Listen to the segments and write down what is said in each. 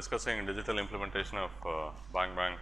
discussing digital implementation of uh, bang bang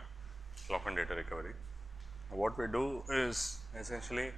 clock and data recovery. What we do is essentially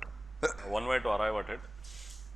one way to arrive at it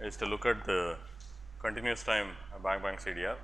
is to look at the continuous time bang bang CDR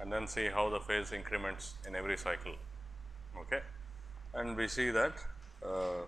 and then see how the phase increments in every cycle. Okay. And we see that uh,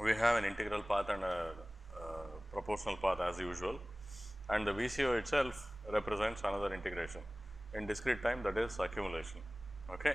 we have an integral path and a, uh proportional path as usual and the VCO itself represents another integration. In discrete time that is accumulation. Okay.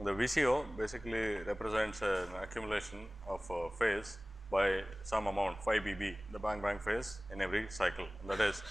The VCO basically represents an accumulation of uh, phase by some amount phi BB the bang bang phase in every cycle. That is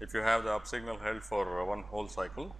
if you have the up signal held for one whole cycle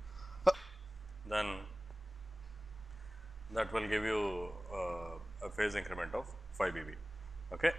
then that will give you uh, a phase increment of phi BB. Okay.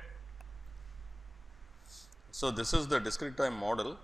So, this is the discrete time model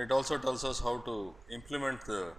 it also tells us how to implement the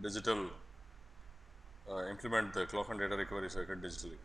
digital uh, implement the clock and data recovery circuit digitally.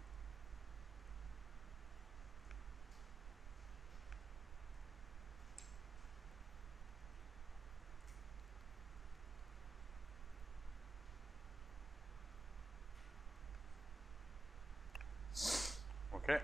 Okay.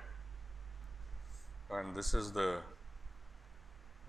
And this is the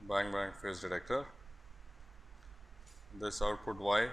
bang bang phase detector. This output y,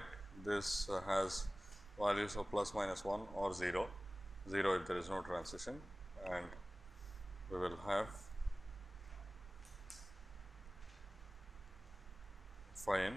this uh, has values of plus minus 1 or 0, 0 if there is no transition and we will have phi in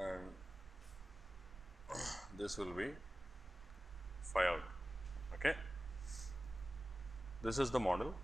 and this will be phi out. Okay. This is the model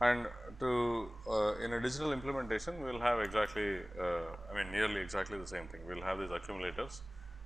and to uh, in a digital implementation we will have exactly uh, I mean nearly exactly the same thing. We will have these accumulators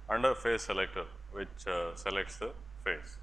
and a phase selector which uh, selects the phase.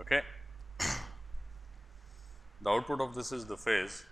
Okay. the output of this is the phase.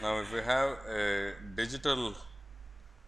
Now, if we have a digital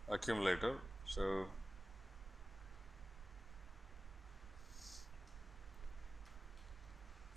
accumulator, so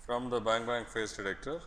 from the bang bang phase detector,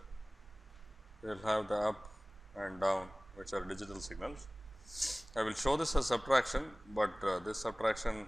we will have the up and down which are digital signals. I will show this as subtraction, but uh, this subtraction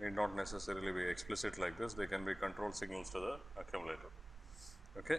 need not necessarily be explicit like this, they can be control signals to the accumulator. Okay.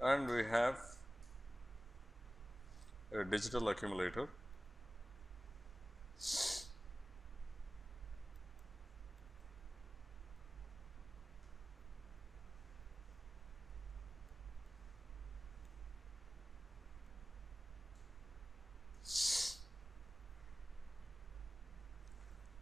And we have a digital accumulator.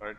right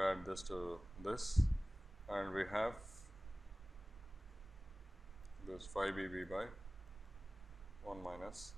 and this to this and we have this phi BB by 1 minus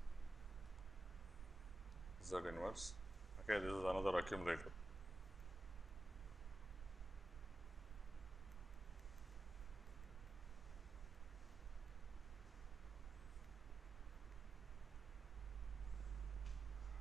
Z inverse. Okay, this is another accumulator.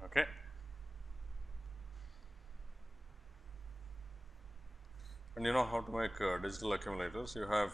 Okay. And you know how to make uh, digital accumulators. You have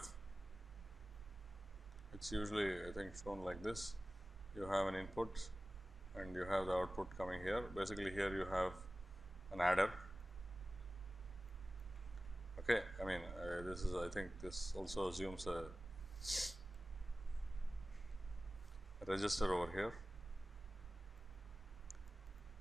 it's usually I think shown like this. You have an input and you have the output coming here. Basically, here you have an adder. Okay, I mean uh, this is I think this also assumes a register over here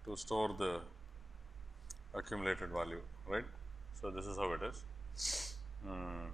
to store the accumulated value, right. So, this is how it is. Mm,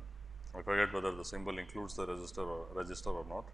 I forget whether the symbol includes the register or register or not.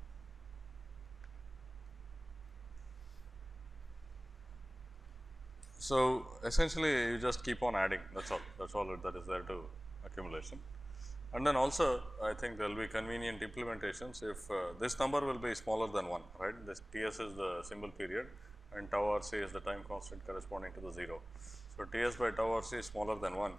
So, essentially you just keep on adding that is all that is all that is there to accumulation. And then also I think there will be convenient implementations if uh, this number will be smaller than 1 right this T s is the symbol period and tau r c is the time constant corresponding to the 0. So, T s by tau r c is smaller than 1,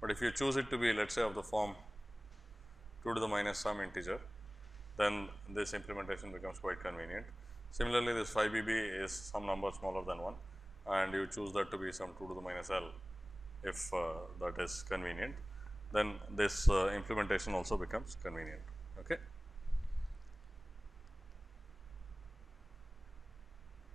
but if you choose it to be let us say of the form 2 to the minus some integer, then this implementation becomes quite convenient. Similarly, this phi b b is some number smaller than 1 and you choose that to be some 2 to the minus l if uh, that is convenient then this uh, implementation also becomes convenient. Okay.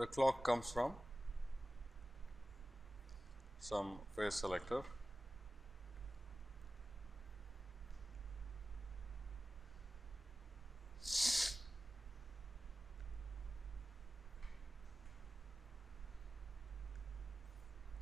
The clock comes from some phase selector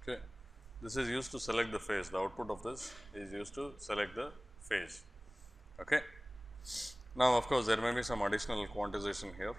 Okay. This is used to select the phase. The output of this is used to select the phase. Okay. Now, of course, there may be some additional quantization here.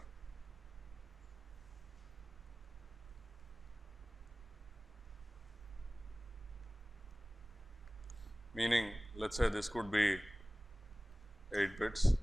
Meaning, let us say this could be 8 bits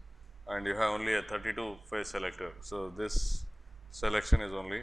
and you have only a 32 phase selector. So, this selection is only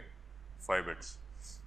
5 bits.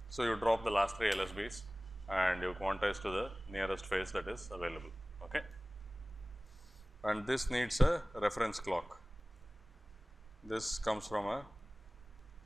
So, you drop the last 3 LSBs and you quantize to the nearest phase that is available. Okay. And this needs a reference clock. This comes from a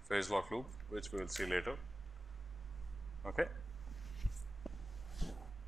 phase lock loop which we will see later. Okay.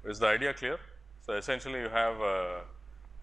Is the idea clear? So, essentially you have a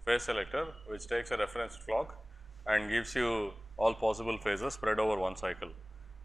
phase selector which takes a reference clock and gives you all possible phases spread over one cycle.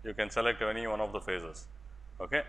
You can select any one of the phases. Okay.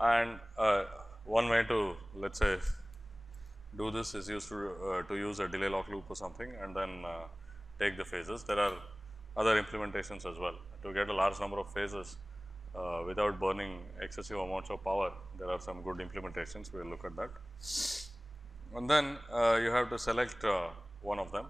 And uh, one way to let us say do this is used to, uh, to use a delay lock loop or something and then uh, take the phases. There are other implementations as well. To get a large number of phases uh, without burning excessive amounts of power, there are some good implementations. We will look at that. And then uh, you have to select uh, one of them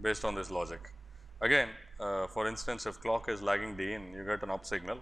based on this logic. Again, uh, for instance, if clock is lagging D in, you get an up signal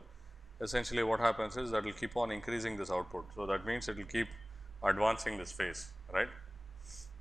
essentially what happens is that will keep on increasing this output. So, that means it will keep advancing this phase right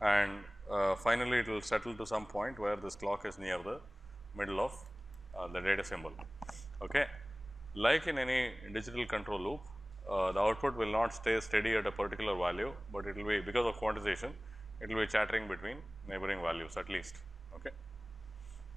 and uh, finally, it will settle to some point where this clock is near the middle of uh, the data symbol. Okay. Like in any digital control loop, uh, the output will not stay steady at a particular value, but it will be because of quantization, it will be chattering between neighboring values at least. Okay.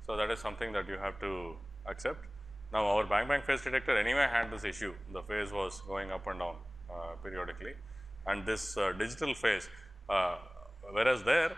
So, that is something that you have to accept now, our bang bang phase detector anyway had this issue, the phase was going up and down uh, periodically and this uh, digital phase, uh, whereas there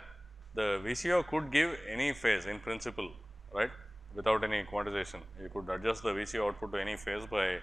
the VCO could give any phase in principle, right, without any quantization. You could adjust the VCO output to any phase by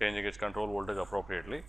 changing its control voltage appropriately.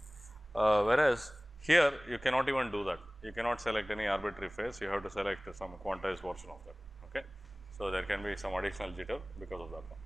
Uh, whereas, here you cannot even do that, you cannot select any arbitrary phase, you have to select some quantized version of that. Okay. So, there can be some additional jitter because of that one.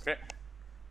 Okay.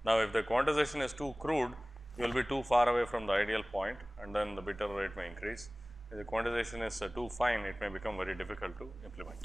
Now, if the quantization is too crude, you will be too far away from the ideal point and then the error rate may increase. If the quantization is uh, too fine, it may become very difficult to implement.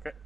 Okay.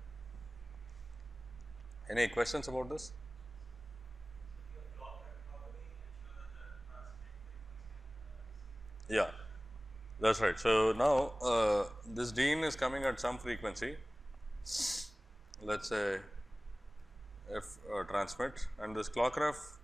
Any questions about this? Yeah, that is right. So, now uh, this DIN is coming at some frequency, let us say f uh, transmit and this clock ref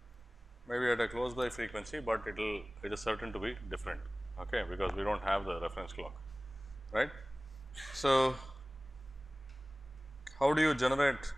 may be at a close by frequency, but it will it is certain to be different okay, because we do not have the reference clock right. So, how do you generate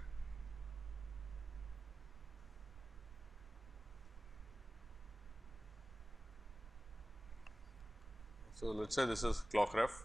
So, let us say this is clock ref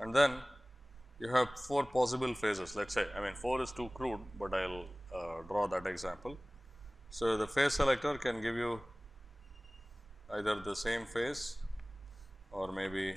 and then you have 4 possible phases let us say I mean 4 is too crude, but I will uh, draw that example. So, the phase selector can give you either the same phase or maybe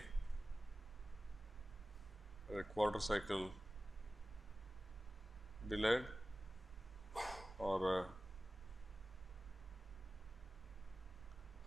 a quarter cycle delayed or a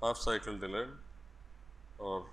half cycle delayed or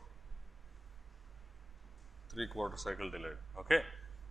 3 quarter cycle delayed. Okay.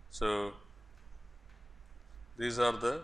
So, these are the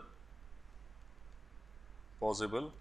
possible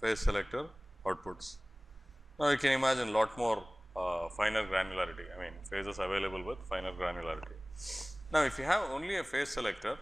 phase selector outputs. Now, you can imagine lot more uh, finer granularity, I mean phases available with finer granularity. Now, if you have only a phase selector,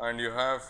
and you have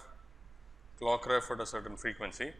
clock ref at a certain frequency,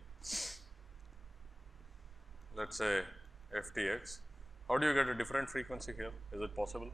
let us say FTX How do you get a different frequency here? Is it possible?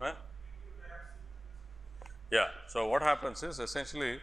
Huh? Yeah. So, what happens is essentially,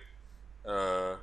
uh,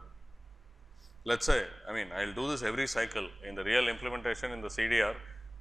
let us say, I mean, I will do this every cycle in the real implementation in the CDR,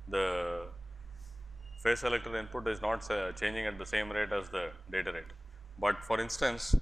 the phase selector input is not uh, changing at the same rate as the data rate. But for instance,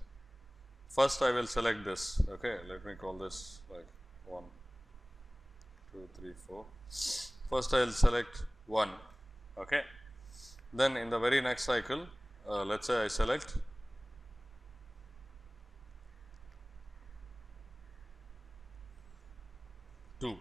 first I will select this, okay, let me call this like 1, 2, 3, 4. First I will select 1, okay. Then in the very next cycle, uh, let us say I select two.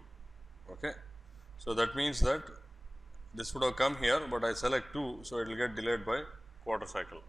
Okay. So, that means that this would have come here, but I select 2. So, it will get delayed by quarter cycle.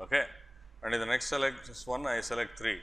Okay. And in the next select one I select 3.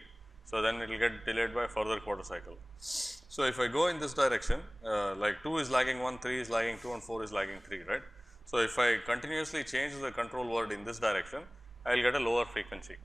So, then it will get delayed by further quarter cycle. So, if I go in this direction uh, like 2 is lagging 1, 3 is lagging 2 and 4 is lagging 3 right. So, if I continuously change the control word in this direction I will get a lower frequency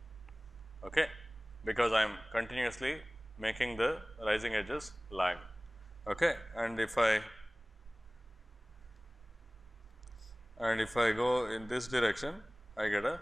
okay, because I am continuously making the rising edges lag. Okay. And if I and if I go in this direction, I get a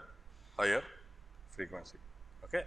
higher frequency. Okay.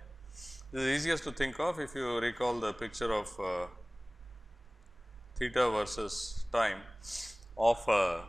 This is easiest to think of if you recall the picture of uh, theta versus time of uh,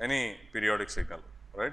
any periodic signal, right.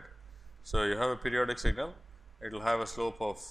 So, you have a periodic signal, it will have a slope of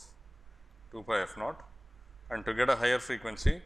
2 pi f naught and to get a higher frequency,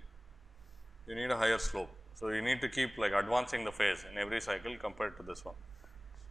you need a higher slope. So, you need to keep like advancing the phase in every cycle compared to this one.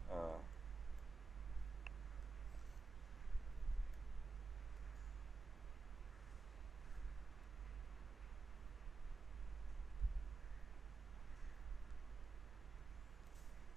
Uh,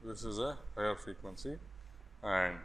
this is a higher frequency and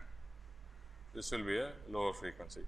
this will be a lower frequency.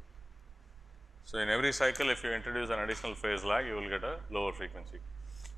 So, in every cycle if you introduce an additional phase lag you will get a lower frequency.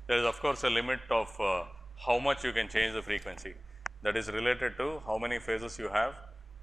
There is of course, a limit of uh, how much you can change the frequency that is related to how many phases you have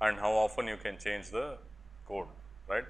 and how often you can change the code right.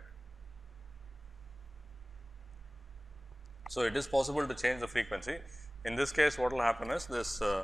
So, it is possible to change the frequency. In this case what will happen is this uh,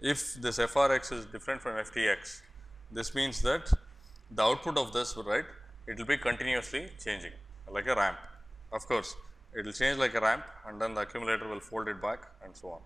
if this FRX is different from FTX, this means that the output of this right it will be continuously changing like a ramp. Of course, it will change like a ramp and then the accumulator will fold it back and so on.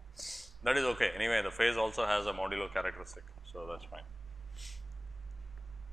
That is okay. Anyway, the phase also has a modulo characteristic. So, that is fine.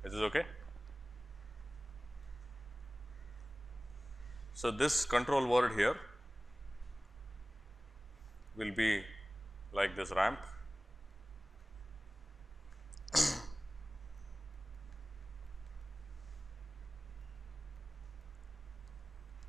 Is this okay? So, this control word here will be like this ramp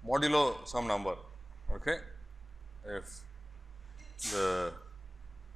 modulo some number okay? If the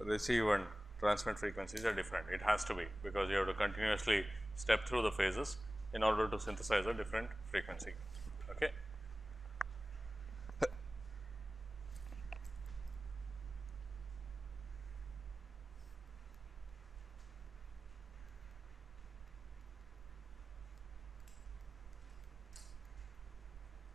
receive and transmit frequencies are different it has to be because you have to continuously step through the phases in order to synthesize a different frequency okay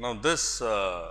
Now, this uh,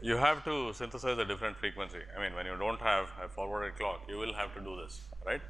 you have to synthesize a different frequency. I mean, when you do not have a forwarded clock, you will have to do this, right.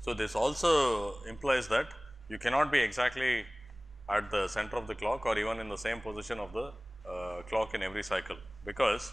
So, this also implies that you cannot be exactly at the center of the clock or even in the same position of the uh, clock in every cycle, because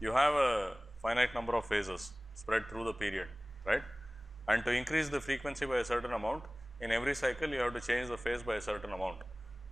you have a finite number of phases spread through the period, right. And to increase the frequency by a certain amount, in every cycle you have to change the phase by a certain amount.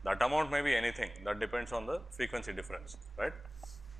That amount may be anything that depends on the frequency difference, right.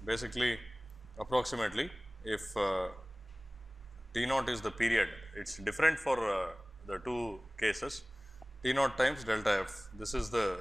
Basically approximately if uh, T naught is the period, it is different for uh, the two cases T naught times delta f. This is the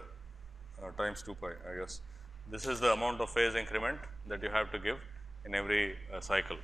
uh, times 2 pi I guess. This is the amount of phase increment that you have to give in every uh, cycle.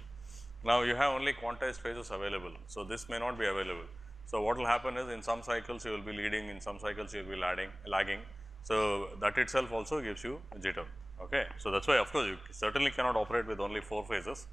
Now, you have only quantized phases available. So, this may not be available. So, what will happen is in some cycles you will be leading, in some cycles you will be lagging, lagging so, that itself also gives you jitter. Okay. So, that is why of course, you certainly cannot operate with only 4 phases.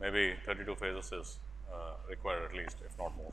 maybe 32 phases is uh, required at least if not more.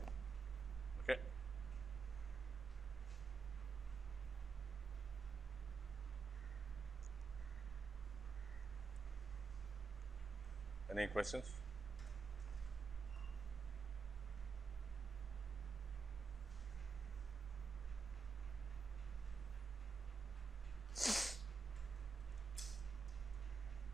Okay. Any questions?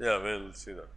Yeah, we'll see that.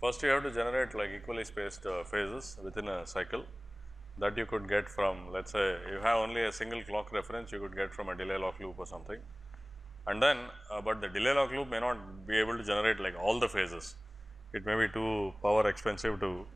First, you have to generate like equally spaced uh, phases within a cycle that you could get from let us say you have only a single clock reference you could get from a delay lock loop or something. And then, uh, but the delay lock loop may not be able to generate like all the phases. It may be too power expensive to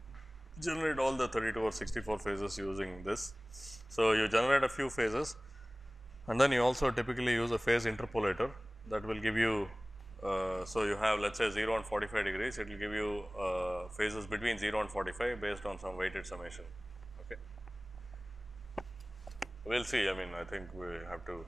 generate all the 32 or 64 phases using this. So, you generate a few phases and then you also typically use a phase interpolator that will give you uh, so you have let us say 0 and 45 degrees it will give you uh, phases between 0 and 45 based on some weighted summation okay? We'll see i mean i think we have to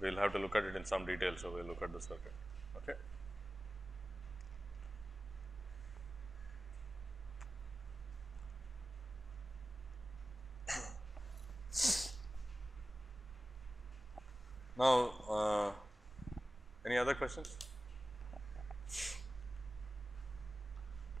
we'll have to look at it in some detail so we'll look at the circuit okay Now, uh, any other questions?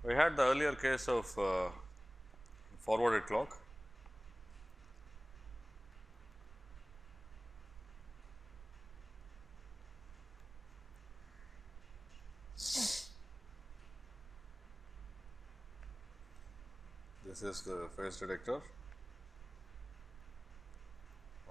We had the earlier case of uh, forwarded clock. This is the phase detector,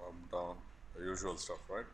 up, down, the usual stuff, right?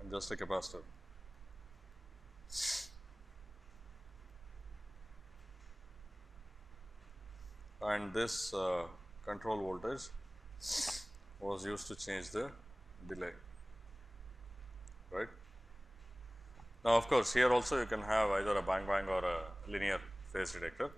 And just a capacitor. And this uh, control voltage was used to change the delay, right? Now, of course, here also you can have either a bang bang or a linear phase detector.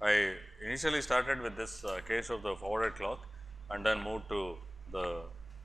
I initially started with this uh, case of the forward clock and then moved to the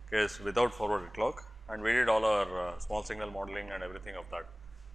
case without forward clock and we did all our uh, small signal modeling and everything of that.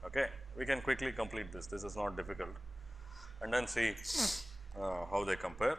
Okay. We can quickly complete this, this is not difficult and then see uh, how they compare.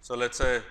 So, let us say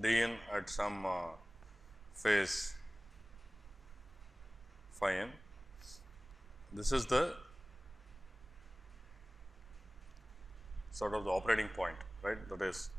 D in at some uh, phase phi n. This is the sort of the operating point, right? That is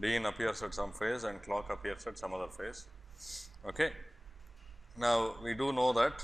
D in appears at some phase and clock appears at some other phase. Okay. Now, we do know that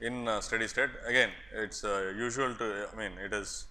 in uh, steady state again it is uh, usual to I mean it is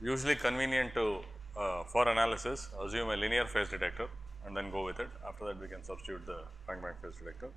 usually convenient to uh, for analysis assume a linear phase detector and then go with it after that we can substitute the bang phase detector.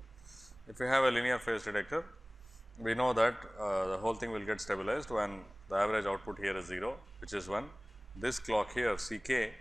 If we have a linear phase detector we know that uh, the whole thing will get stabilized when the average output here is 0 which is when this clock here C k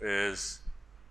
is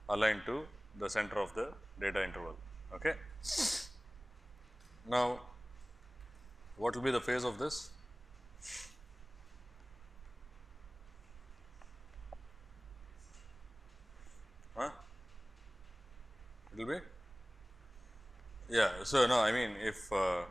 aligned to the center of the data interval. Okay. Now, what will be the phase of this? Huh? It will be? Yeah. So, no, I mean if uh,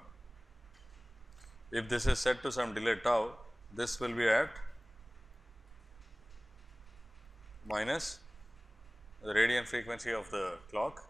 if this is set to some delay tau, this will be at minus the radian frequency of the clock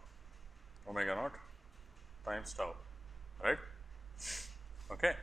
omega naught times tau right. Okay.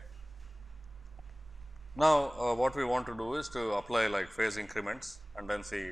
Now, uh, what we want to do is to apply like phase increments and then see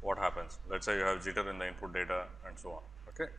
what happens. Let us say you have jitter in the input data and so on. Okay.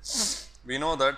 We know that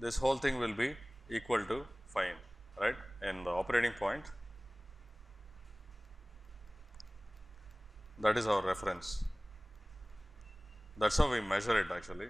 this whole thing will be equal to phi right in the operating point that is our reference that is how we measure it actually.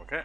Okay.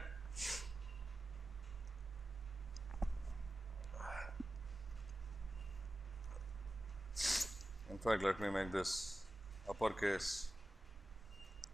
In fact, let me make this uppercase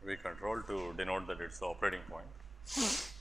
v control to denote that it is the operating point.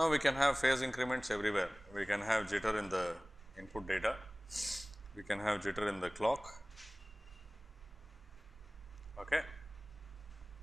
Now, we can have phase increments everywhere. We can have jitter in the input data, we can have jitter in the clock. Okay.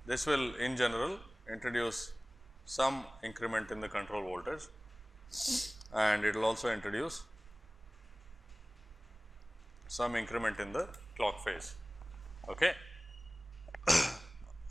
This will in general introduce some increment in the control voltage and it will also introduce some increment in the clock phase. Okay.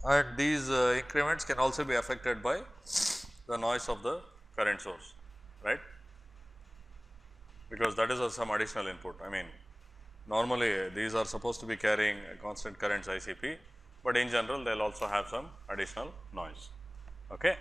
and these uh, increments can also be affected by the noise of the current source, right, because that is some additional input. I mean, normally these are supposed to be carrying constant currents ICP, but in general they will also have some additional noise. Okay.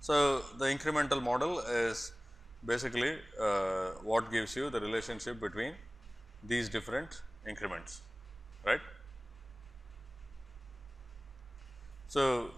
So, the incremental model is basically uh, what gives you the relationship between these different increments, right. So,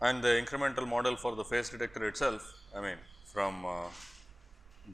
and the incremental model for the phase detector itself, I mean from uh,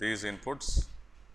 these inputs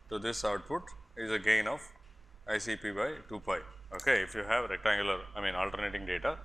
to this output is a gain of ICP by 2 pi. Okay. If you have rectangular, I mean alternating data,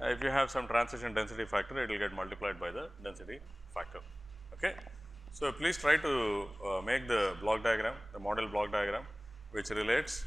uh, if you have some transition density factor, it will get multiplied by the density factor. Okay. So, please try to uh, make the block diagram, the model block diagram, which relates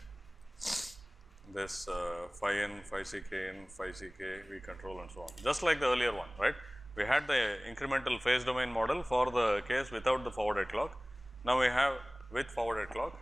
this uh, phi n, phi c k n, phi c k, V control and so on, just like the earlier one, right. We had the incremental phase domain model for the case without the forwarded clock. Now, we have with forwarded clock,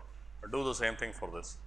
do the same thing for this.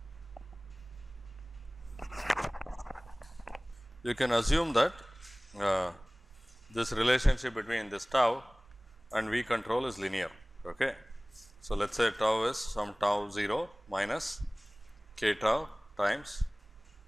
You can assume that uh, this relationship between this tau and V control is linear. Okay. So, let us say tau is some tau 0 minus k tau times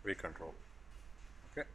V control. Okay.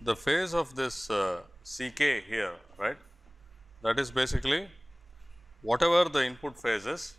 The phase of this uh, C k here, right, that is basically whatever the input phase is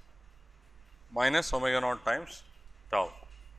minus omega naught times tau,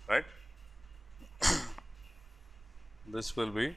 right. this will be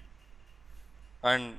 and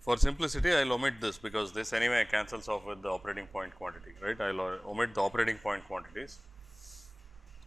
for simplicity I will omit this because this anyway cancels off with the operating point quantity, right. I will omit the operating point quantities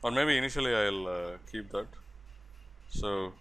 or maybe initially I will uh, keep that. So,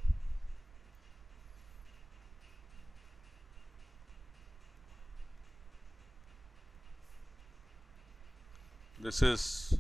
this is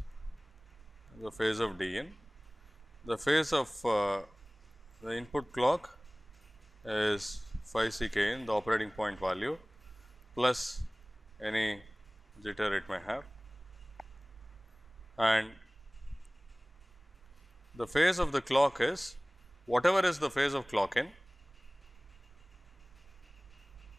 the phase of D in. The phase of uh, the input clock is phi c k the operating point value plus any jitter it may have and the phase of the clock is whatever is the phase of clock in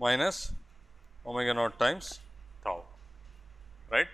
minus omega naught times tau, right.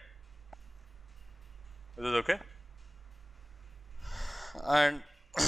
This Is okay? And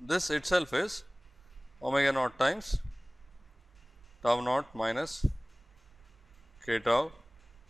this itself is omega naught times tau naught minus k tau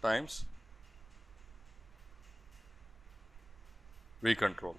times V control.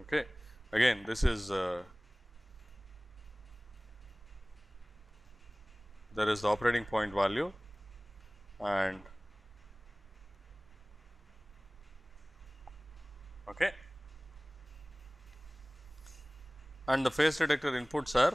Okay. Again, this is uh, there is the operating point value and okay and the phase detector inputs are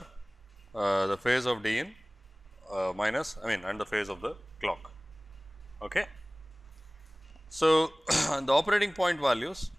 uh, the phase of D in uh, minus I mean and the phase of the clock. Okay. So, the operating point values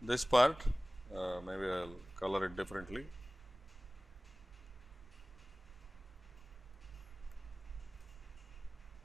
this part uh, maybe I will color it differently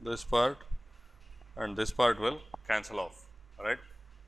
this part and this part will cancel off right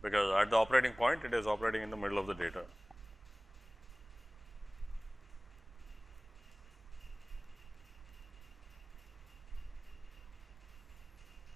because at the operating point it is operating in the middle of the data.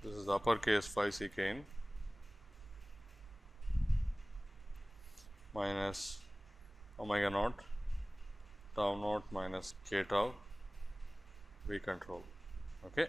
This is uppercase phi c k in minus omega naught tau naught minus k tau V control. Okay.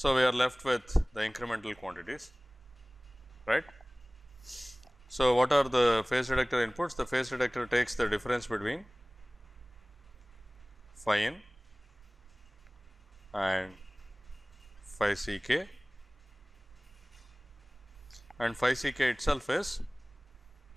So, we are left with the incremental quantities, right. So, what are the phase detector inputs? The phase detector takes the difference between phi n and phi c k and phi c k itself is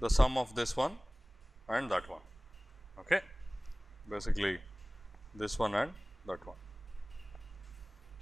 the sum of this one and that one. Okay. Basically, this one and that one.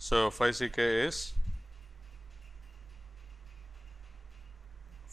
So, phi c k is?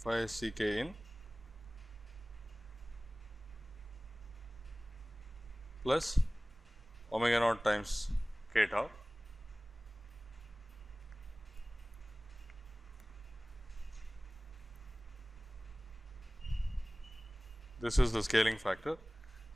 Phi c k in. Plus omega naught times k tau. This is the scaling factor.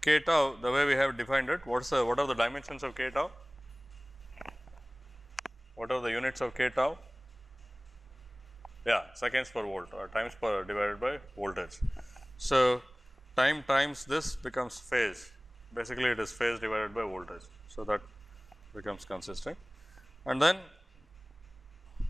K tau the way we have defined it what's the what are the dimensions of k tau what are the units of k tau? Yeah seconds per volt or times per divided by voltage. So time times this becomes phase. Basically it is phase divided by voltage. So that becomes consistent. And then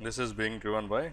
this is being driven by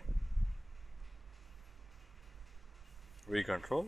V control.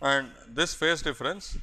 And this phase difference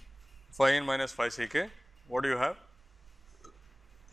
phi n minus phi c k what do you have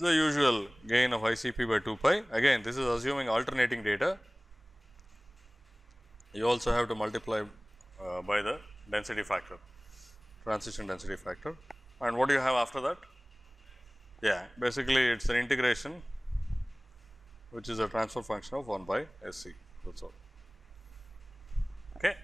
the usual gain of ICP by 2 pi. Again this is assuming alternating data. You also have to multiply uh, by the density factor transition density factor. And what do you have after that? Yeah basically it is an integration which is a transfer function of 1 by S c. That is all. Okay.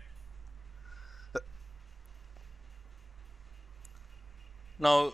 Now,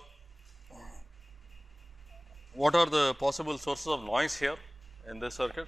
what are the possible sources of noise here in this circuit?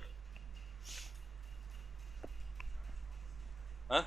Huh?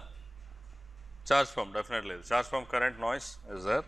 Charge pump definitely, charge pump current noise is there.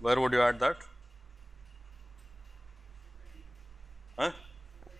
Where would you add that? Huh?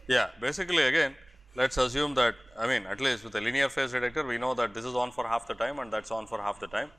Yeah, basically again let us assume that I mean at least with a linear phase detector we know that this is on for half the time and that is on for half the time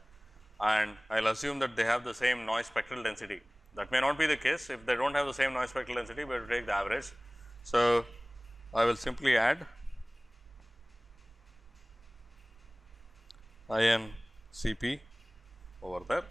and I will assume that they have the same noise spectral density. That may not be the case if they do not have the same noise spectral density, we will take the average. So, I will simply add I n C p over there.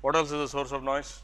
What else is the source of noise?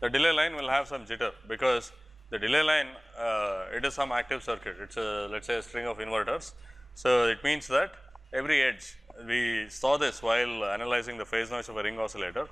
The delay line will have some jitter because the delay line uh, it is some active circuit it is a let us say a string of inverters. So, it means that every edge we saw this while analyzing the phase noise of a ring oscillator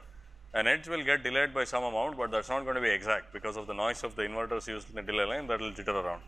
an edge will get delayed by some amount, but that is not going to be exact because of the noise of the inverters used in the delay line that will jitter around.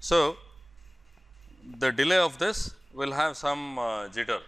So, the delay of this will have some uh, jitter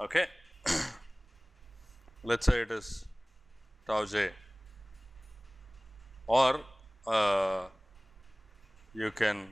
okay. let us say it is tau j or uh, you can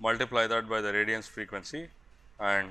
multiply that by the radian frequency and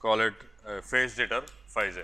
call it phase jitter phi j.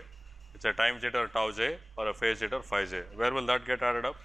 It is a time jitter tau j or a phase jitter phi j. Where will that get added up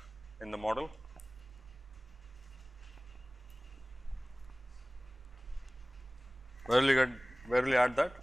in the model? Where will you get, where will you add that?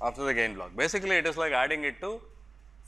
After the gain block. Basically, it is like adding it to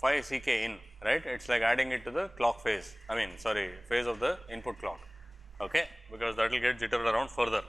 phi c k in right it is like adding it to the clock phase I mean sorry phase of the input clock okay because that will get jittered around further.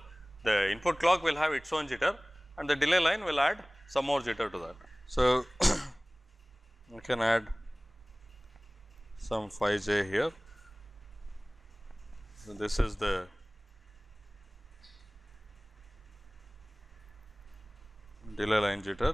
The input clock will have its own jitter and the delay line will add some more jitter to that. So, we can add some phi j here. So, this is the delay line jitter,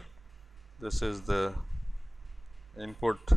this is the input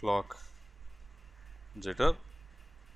clock jitter,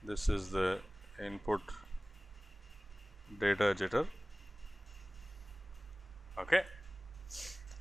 this is the input data jitter. Okay.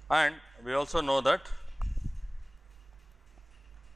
And we also know that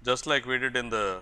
just like we did in the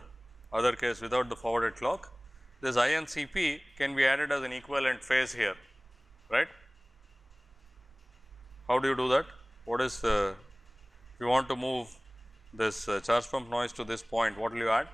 other case without the forwarded clock, this INCP can be added as an equivalent phase here, right. How do you do that? What is the, if you want to move this uh, charge pump noise to this point, what will you add?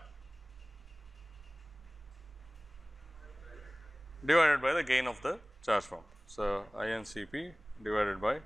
Divided by the gain of the charge pump. So, INCP divided by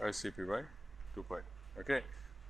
ICP by 2 pi. Okay.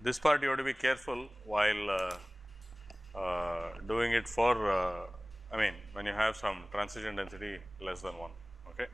This part you have to be careful while uh, uh, doing it for uh, I mean when you have some transition density less than 1. Okay.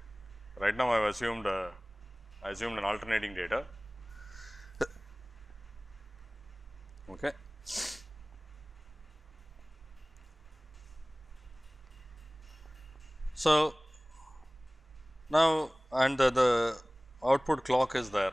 Right now I have assumed uh, assumed an alternating data. Okay. So, now and the, the output clock is there.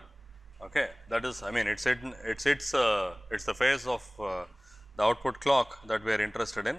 Okay? That is i mean it's it, it's it's uh, it's the phase of uh, the output clock that we are interested in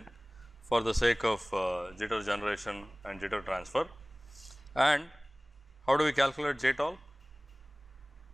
for the sake of uh, jitter generation and jitter transfer. And how do we calculate jtol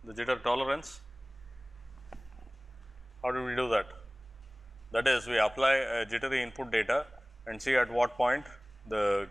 the jitter tolerance? How do we do that? That is we apply a jittery input data and see at what point the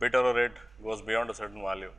bit error rate goes beyond a certain value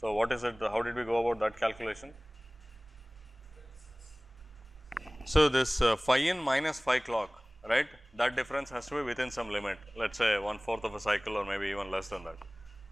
so what is it how did we go about that calculation So, this uh, phi in minus phi clock, right, that difference has to be within some limit, let us say one fourth of a cycle or maybe even less than that,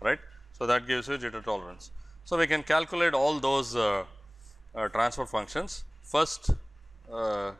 right. So, that gives you jitter tolerance. So, we can calculate all those uh, uh, transfer functions. First, uh,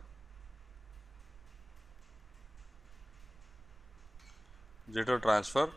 jitter transfer.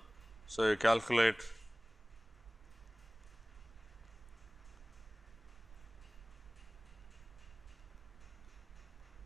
So, you calculate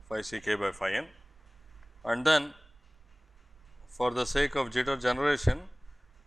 phi c k by phi n and then for the sake of jitter generation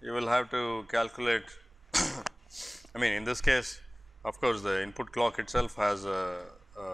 you will have to calculate I mean in this case of course, the input clock itself has a, a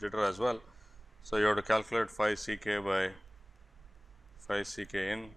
jitter as well. So, you have to calculate phi c k by phi c k in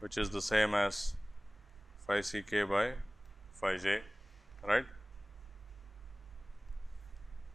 which is the same as phi c k by phi j right.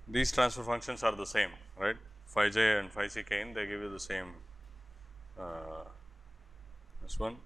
These transfer functions are the same right phi j and phi c k in they give you the same uh, this one.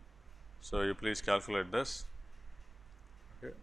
So, you please calculate this okay.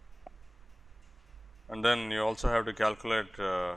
and then you also have to calculate uh,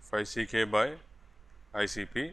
phi c k by I c p.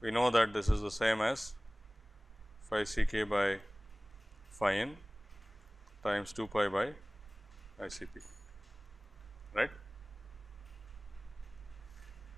We know that this is the same as phi c k by phi n times 2 pi by I c p right.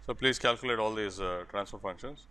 So, please calculate all these uh, transfer functions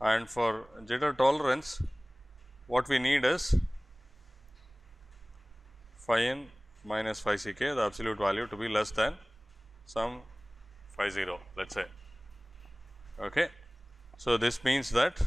and for jitter tolerance what we need is phi n minus phi c k the absolute value to be less than some phi 0 let us say. Okay. So, this means that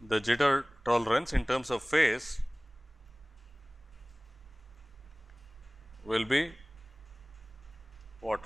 the jitter tolerance in terms of phase will be what?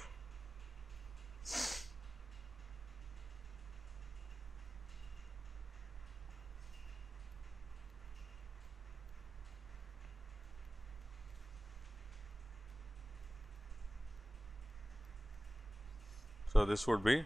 So, this would be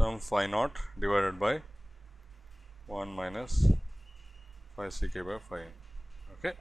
some phi naught divided by 1 minus phi c k by phi n. Okay.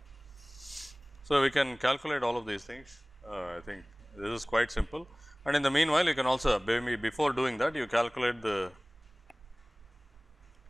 So, we can calculate all of these things. Uh, I think this is quite simple and in the meanwhile, you can also before doing that you calculate the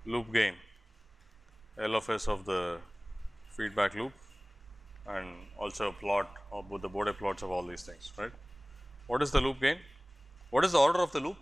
loop gain L of S of the feedback loop and also plot of the Bode plots of all these things right. What is the loop gain? What is the order of the loop?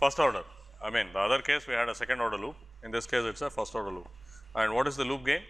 First order. I mean the other case we had a second order loop, in this case it is a first order loop. And what is the loop gain?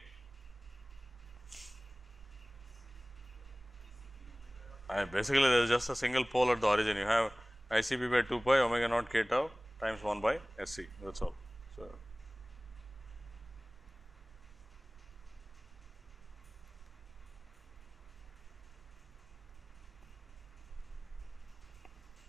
And basically there is just a single pole at the origin. You have ICP by 2 pi omega naught k tau times 1 by SC that is all. So,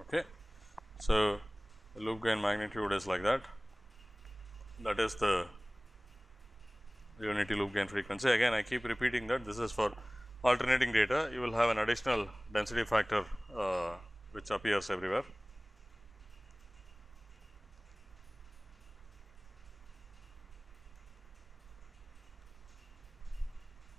okay. So, loop gain magnitude is like that that is the unity loop gain frequency again I keep repeating that this is for alternating data you will have an additional density factor uh, which appears everywhere.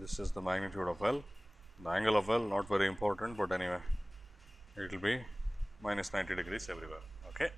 This is the magnitude of L the angle of L not very important, but anyway it will be minus 90 degrees everywhere. Okay.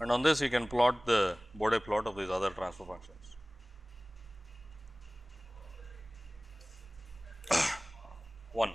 And on this you can plot the Bode plot of these other transfer functions. One,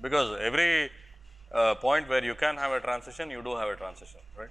because every uh, point where you can have a transition, you do have a transition, right.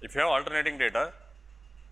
If you have alternating data,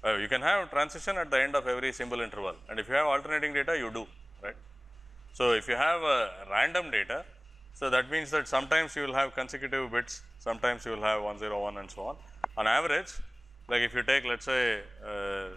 uh, you can have transition at the end of every symbol interval and if you have alternating data, you do, right. So, if you have a random data, so that means that sometimes you will have consecutive bits, sometimes you will have 101 and so on. On average, like if you take let us say uh,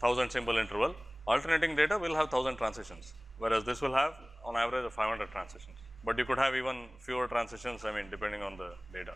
1000 symbol interval, alternating data will have 1000 transitions, whereas this will have on average of 500 transitions, but you could have even fewer transitions I mean depending on the data,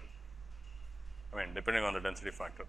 I mean depending on the density factor.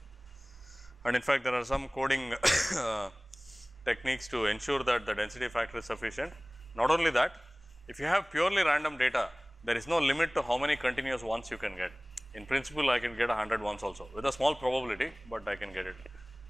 And in fact, there are some coding uh, techniques to ensure that the density factor is sufficient. Not only that, if you have purely random data, there is no limit to how many continuous ones you can get. In principle, I can get 100 ones also with a small probability, but I can get it.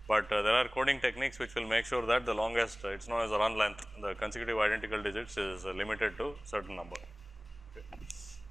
But uh, there are coding techniques which will make sure that the longest, uh, it is known as the run length, the consecutive identical digits is uh, limited to certain number.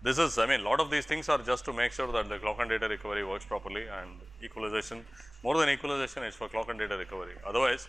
This is, I mean, lot of these things are just to make sure that the clock and data recovery works properly and equalization, more than equalization is for clock and data recovery. Otherwise,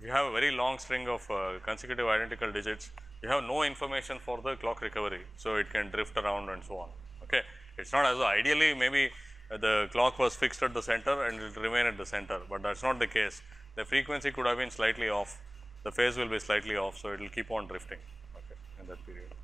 you have a very long string of uh, consecutive identical digits, you have no information for the clock recovery. So, it can drift around and so on. Okay. It is not as ideally maybe the clock was fixed at the center and it will remain at the center, but that is not the case. The frequency could have been slightly off, the phase will be slightly off. So, it will keep on drifting okay, in that period.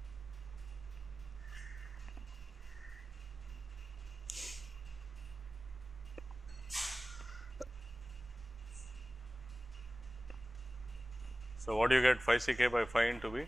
So, what do you get phi c k by phi n to be?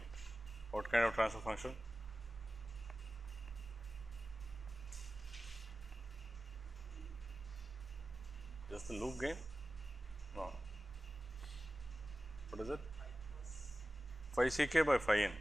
What kind of transfer function? Just the loop gain? No. What is it? Phi c k by phi n,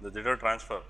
the jitter transfer.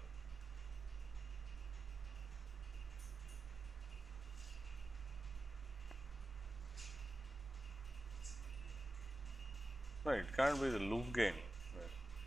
No, it can't be the loop gain.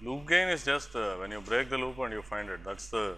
Loop gain is just uh, when you break the loop and you find it, that is the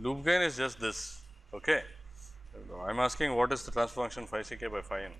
loop gain is just this. Okay. I am asking what is the transfer function phi c k by phi n.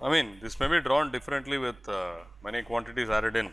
I mean this may be drawn differently with uh, many quantities added in,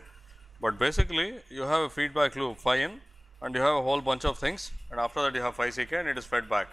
but basically you have a feedback loop phi n and you have a whole bunch of things and after that you have phi c k and it is fed back.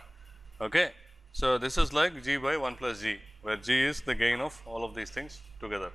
Okay. So, this is like g by 1 plus g, where g is the gain of all of these things together.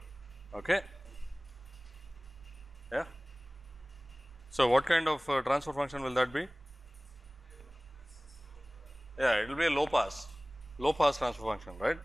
Okay. Yeah. So, what kind of uh, transfer function will that be? Yeah, it will be a low pass, low pass transfer function, right.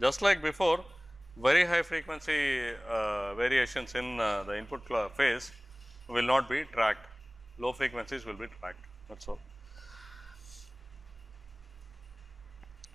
Just like before, very high frequency uh, variations in uh, the input phase will not be tracked, low frequencies will be tracked, that is all.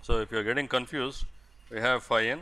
So, if you are getting confused, we have phi n,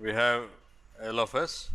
we have L of s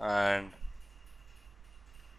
and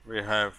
we have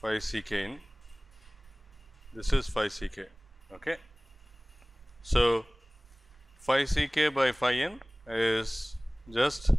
phi c k in, this is phi c k. Okay. So, phi c k by phi n is just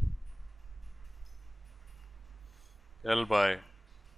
L by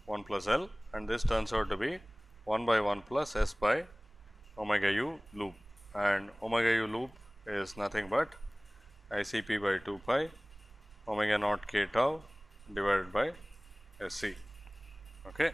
1 plus L and this turns out to be 1 by 1 plus s by omega u loop and omega u loop is nothing but I c p by 2 pi omega naught k tau divided by s c. Okay.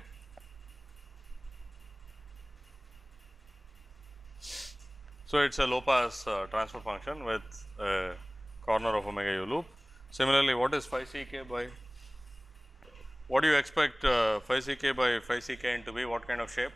So, it is a low pass uh, transfer function with a corner of omega u loop. Similarly, what is phi c k by what do you expect uh, phi c k by phi c k n to be? What kind of shape?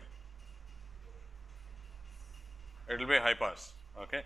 It will be high pass. Okay.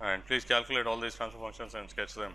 And please calculate all these transfer functions and sketch them